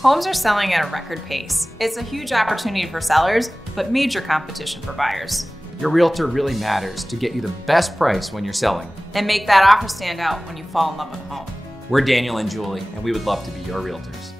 Homes are selling at a record pace. It's a huge opportunity for sellers, but major competition for buyers. Your realtor really matters to get you the best price when you're selling. And make that offer stand out when you fall in love with a home. We're Daniel and Julie, and we would love to be your realtors.